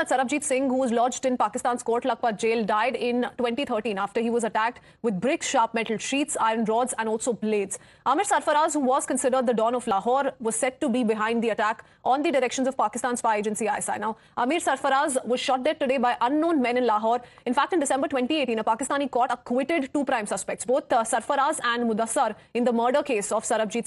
that Sarabjit Singh, who was lodged in Pakistan's Kot Lakhpat jail, died in 2013 after he was attacked with bricks, sharp metal sheets, iron rods, and also blades. Amir Sarfaraz, who was considered the Don of Lahore, was said to be behind the attack on the directions of Pakistan's spy agency ISI. Now, Amir Sarfaraz was shot dead today by unknown men in Lahore. In fact, in December 2018, a Pakistani court acquitted two prime suspects, both uh, Sarfaraz and Mudassar, in the murder case of Sarabjit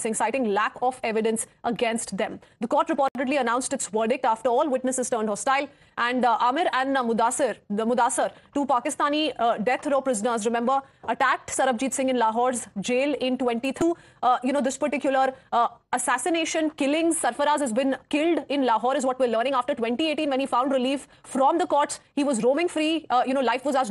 Singh, citing lack of evidence against them. The court reportedly announced its verdict after all witnesses turned hostile. And uh, Amir and uh, Mudassir, the Mudassar, two Pakistani uh, death row prisoners, remember, attacked Sarabjit Singh in Lahore's jail in 22. Uh, you know, this particular uh, assassination, killings, Sarfaraz has been killed in Lahore is what we're learning after 2018 when he found relief from the courts. He was roaming free. Uh, you know, life was as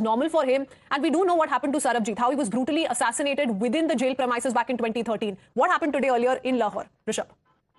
normal for him. And we do know what happened to Sarabjit, how he was brutally assassinated within the jail premises back in 2013. What happened today earlier in Lahore? Rishabh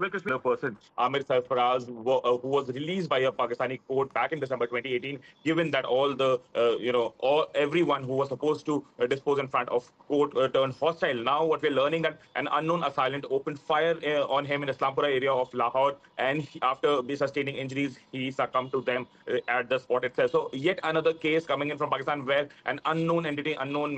a person, Amir Sarfaraz, uh, who was released by a Pakistani court back in December 2018, given that all the, uh, you know, all everyone who was supposed to uh, dispose in front of court uh, turned hostile. Now, what we're learning that an unknown assailant opened fire uh, on him in the Islampura area of Lahore, and he, after sustaining injuries, he succumbed to them uh, at the spot itself. So, yet another case coming in from Pakistan where an unknown entity, unknown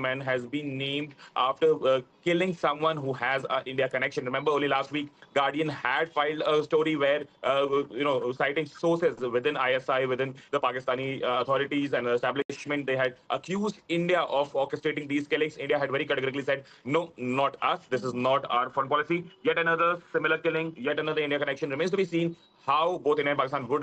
man, has been named after killing someone who has an India connection. Remember, only last week, Guardian had filed a story where, uh, you know, citing sources within ISI, within the Pakistani uh, authorities and establishment, they had accused India of orchestrating these killings. India had very categorically said, no, not us. This is not our foreign policy. Yet another similar killing, yet another India connection remains to be seen how both India and Pakistan would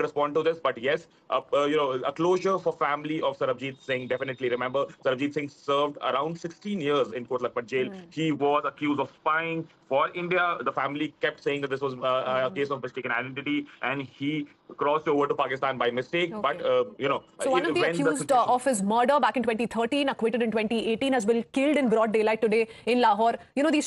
respond to this. But yes, uh, uh, you know, a closure for family of Sarabjit Singh. Definitely remember, Sarabjit Singh served around 16 years in Kot jail. Mm. He was accused of spying for India. The family kept saying that this was uh. A case of mistaken identity, and he crossed over to Pakistan by mistake. Okay. But uh, you know, so one of the accused the uh, of his murder back in 2013, acquitted in 2018, has been killed in broad daylight today in Lahore. You know, these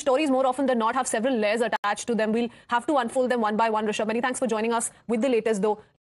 stories more often than not have several layers attached to them. We'll have to unfold them one by one. Rishabh, many thanks for joining us with the latest, though.